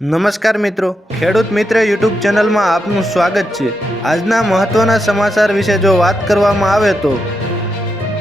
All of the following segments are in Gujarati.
નમસ્કાર મિત્રો ખેડૂત મિત્ર યુટ્યુબ ચેનલમાં આપનું સ્વાગત છે. આજના મહત્વના સમાચાર વિશે જો વાત કરવામાં આવે તો.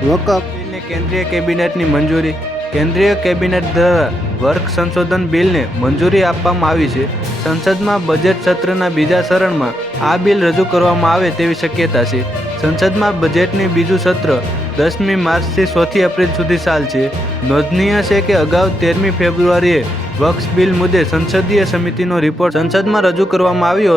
વકફ. બિલને કેન્દ્રીય કેબિનેટની મંજૂરી. કેન્દ્રીય કેબિનેટ દ્વારા વર્ક સંશોધન બિલને મંજૂરી આપવામાં આવી છે. સંસદમાં બજેટ સત્રના બીજા ચરણમાં આ બિલ રજૂ કરવામાં આવે તેવી શક્યતા છે. સંસદમાં બજેટની બીજું સત્ર દસમી માર્ચથી ચોથી એપ્રિલ સુધી ચાલશે નોંધનીય છે કે અગાઉ તેરમી ફેબ્રુઆરીએ વક્ષ બિલ મુદ્દે સંસદીય સમિતિનો રિપોર્ટ સંસદમાં રજૂ કરવામાં આવ્યો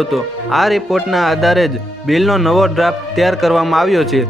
હતો. આ રિપોર્ટના આધારે જ બિલનો નવો ડ્રાફ્ટ તૈયાર કરવામાં આવ્યો છે,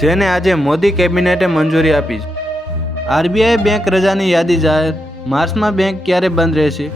જેને આજે મોદી કેબિનેટે મંજૂરી આપી છે. આરબીઆઈ બેંક રજાની યાદી જાહેર, માર્ચમાં બેંક ક્યારે બંધ રહેશે?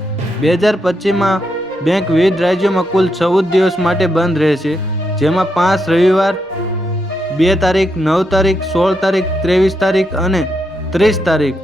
બે હજાર પચીસમાં બેંક વિવિધ રાજ્યોમાં કુલ ચૌદ દિવસ માટે બંધ રહેશે, જેમાં પાંચ રવિવાર બે તારીખ, નવ તારીખ, સોળ તારીખ, ત્રેવીસ તારીખ અને ત્રીસ તારીખ.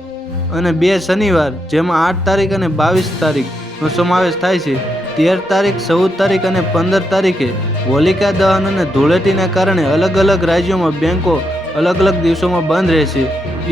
અને બે શનિવાર, જેમાં આઠ તારીખ અને બાવીસ તારીખનો સમાવેશ થાય છે. તેર તારીખ, ચૌદ તારીખ અને પંદર તારીખે હોલિકા દહન અને ધૂળેટીના કારણે અલગ અલગ રાજ્યોમાં બેંકો અલગ અલગ દિવસોમાં બંધ રહેશે.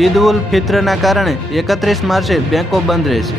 ઈદ ઉલ ફિત્રના કારણે એકત્રીસ માર્ચે બેંકો બંધ રહેશે.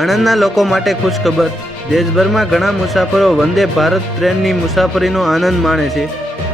આણંદના લોકો માટે ખુશખબર દેશભરમાં ઘણા મુસાફરો વંદે ભારત ટ્રેનની મુસાફરીનો આનંદ માણે છે.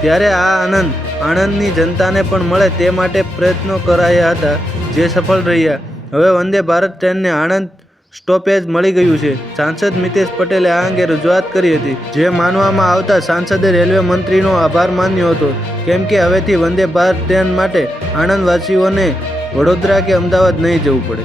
ત્યારે આ આનંદ આણંદની જનતાને પણ મળે તે માટે પ્રયત્નો કરાયા હતા, જે સફળ રહ્યા. હવે વંદે ભારત ટ્રેનને આણંદ સ્ટોપેજ મળી ગયું છે. સાંસદ મિતેશ પટેલે આ અંગે રજૂઆત કરી હતી, જે માનવામાં આવતા સાંસદે રેલવે મંત્રીનો આભાર માન્યો હતો. કેમ કે હવેથી વંદે ભારત ટ્રેન માટે આણંદવાસીઓને વડોદરા કે અમદાવાદ નહીં જવું પડે.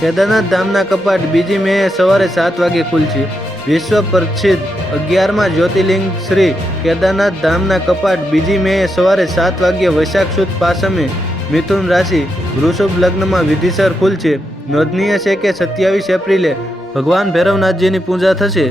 કેદારનાથ ધામના કપાટ બીજી મે સવારે સાત વાગે ખુલશે. વિશ્વ પ્રસિદ્ધ અગિયારમાં જ્યોતિર્લિંગ શ્રી કેદારનાથ ધામના કપાટ બીજી મે સવારે સાત વાગ્યે વૈશાખ સુદ પાસમે મિથુન રાશિ વૃષભ લગ્નમાં વિધિસર ખુલશે. નોંધનીય છે કે સત્યાવીસ એપ્રિલે ભગવાન ભૈરવનાથજીની પૂજા થશે.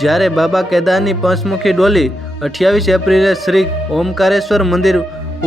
જ્યારે બાબા કેદારની પંચમુખી ડોલી અઠ્યાવીસ એપ્રિલે શ્રી ઓમકારેશ્વર મંદિર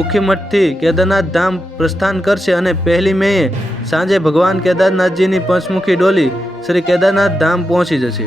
ઉખીમઠથી કેદારનાથ ધામ પ્રસ્થાન કરશે અને પહેલી મેએ સાંજે ભગવાન કેદારનાથજીની પંચમુખી ડોલી શ્રી કેદારનાથ ધામ પહોંચી જશે.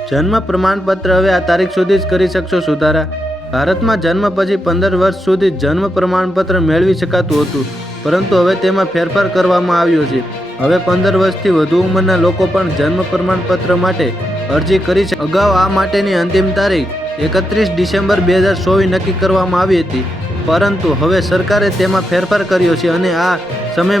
જન્મ પ્રમાણપત્ર હવે આ તારીખ સુધી જ કરી શકશો સુધારા. ભારતમાં જન્મ પછી પંદર વર્ષ સુધી જન્મ પ્રમાણપત્ર મેળવી શકાતું હતું, પરંતુ હવે તેમાં ફેરફાર કરવામાં આવ્યો છે. હવે પંદર વર્ષથી વધુ ઉંમરના લોકો પણ જન્મ પ્રમાણપત્ર માટે અરજી કરી છે અગાઉ આ માટેની અંતિમ તારીખ એકત્રીસ ડિસેમ્બર બે હજાર ચોવીસ નક્કી કરવામાં આવી હતી. પરંતુ હવે સરકારે તેમાં ફેરફાર કર્યો છે અને આ સમય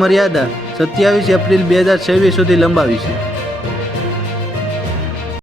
મર્યાદા સત્યાવીસ એપ્રિલ બે હજાર છવ્વીસ સુધી લંબાવી છે.